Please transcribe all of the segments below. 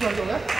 Klarer du det?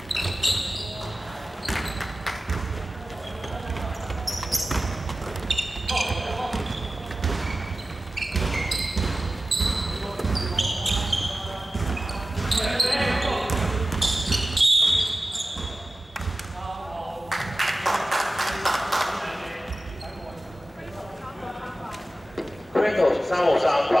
三五三吧。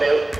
meu